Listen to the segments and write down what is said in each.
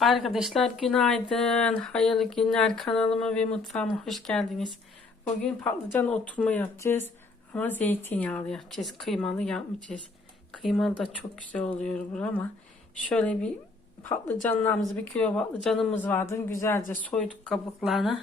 Arkadaşlar günaydın. Hayırlı günler kanalıma ve mutfağıma hoş geldiniz. Bugün patlıcan oturma yapacağız. Ama zeytinyağlı yapacağız. Kıymalı yapmayacağız. Kıymalı da çok güzel oluyor bu ama. Şöyle bir patlıcanlarımız, bir kilo patlıcanımız vardı. Güzelce soyduk kabuklarını.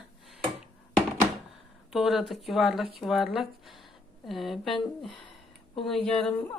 Doğradık yuvarlak yuvarlak. Ee, ben bunu yarım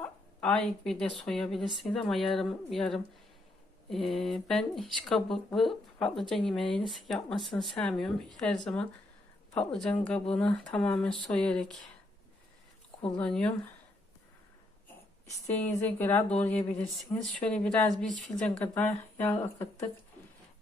ay bir de soyabilirsiniz ama yarım yarım ee, ben hiç kabuklu patlıcan yemeğini yapmasını sevmiyorum. Her zaman patlıcan kabuğunu tamamen soyarak kullanıyorum. İsteğinize göre doğrayabilirsiniz. Şöyle biraz bir fincan kadar yağ akıttık.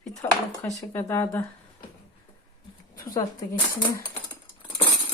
Bir tatlı kaşık kadar da tuz attık içine.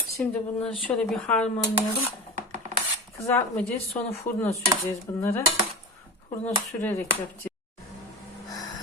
Şimdi bunları şöyle bir harmanlayalım. Kızartmayacağız. Sonra fırına süreceğiz bunları. Fırına sürerek yapacağız.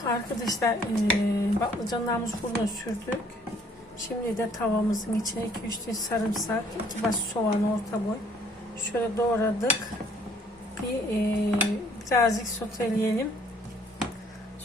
Arkadaşlar eee patlıcanlarımızı fırına sürdük. Şimdi de tavamızın içine 2-3 diş sarımsak, 2 baş soğan orta boy. Şöyle doğradık. Bir eee birazcık soteleyelim.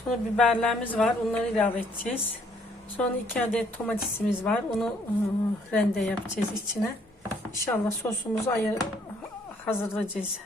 Sonra biberlerimiz var. Onları ilave edeceğiz. Sonra 2 adet domatesimiz var. Onu eee, rende yapacağız içine. İnşallah sosumuzu ayır, hazırlayacağız.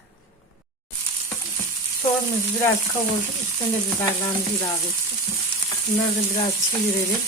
Soğanımızı biraz kavurduk. Üstüne biberlerimizi ilave ettik. Bunları da biraz çevirelim.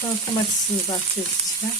Sonra domatesimizi atacağız içine.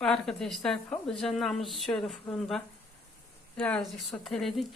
Arkadaşlar patlıcanlarımızı şöyle fırında birazcık soteledik.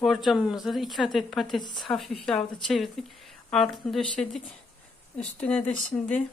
Borcamımızı da iki adet patates hafif yağda çevirdik. Altını döşedik. Üstüne de şimdi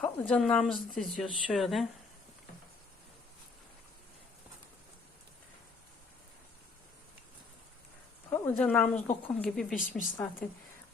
Patlıcanlarımızı diziyoruz şöyle. Patlıcanlarımız lokum gibi pişmiş zaten.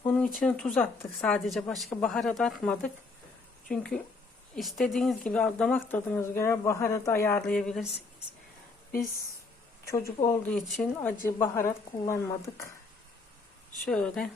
Bunun içine tuz attık sadece. Başka baharat atmadık. Çünkü istediğiniz gibi damak tadınıza göre baharat ayarlayabilirsiniz. Biz çocuk olduğu için acı baharat kullanmadık. Şöyle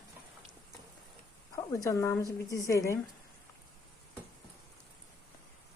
patlıcanlarımızı bir dizelim.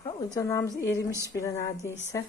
Patlıcanlarımız erimiş bile neredeyse.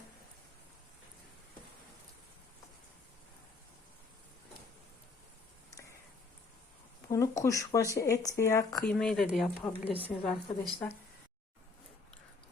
Bunu kuşbaşı et veya kıyma ile de yapabilirsiniz arkadaşlar.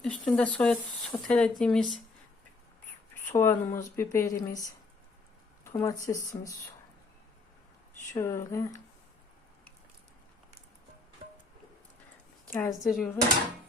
Üstünde soya sotelediğimiz soğanımız, biberimiz, domatesimiz şöyle gezdiriyoruz.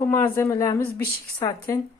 Bu malzemelerimiz pişik zaten.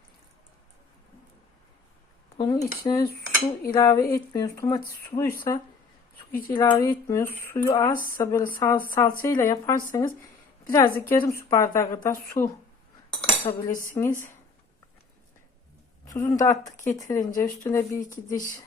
Bunun içine su ilave etmiyoruz. Domates suluysa su hiç ilave etmiyoruz. Suyu azsa böyle sal, salçayla yaparsanız birazcık yarım su bardağı kadar su katabilirsiniz. Tuzunu da attık yeterince. Üstüne bir iki diş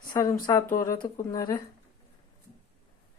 sarımsağı doğradık bunları.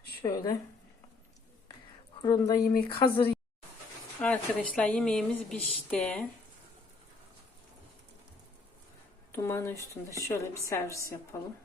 Şöyle. Fırında yemek hazır. Arkadaşlar yemeğimiz pişti. Duman üstünde şöyle bir servis yapalım.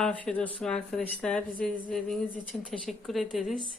Afiyet olsun arkadaşlar. Bizi izlediğiniz için teşekkür ederiz.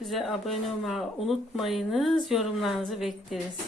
Bize abone olmayı unutmayınız. Yorumlarınızı bekleriz.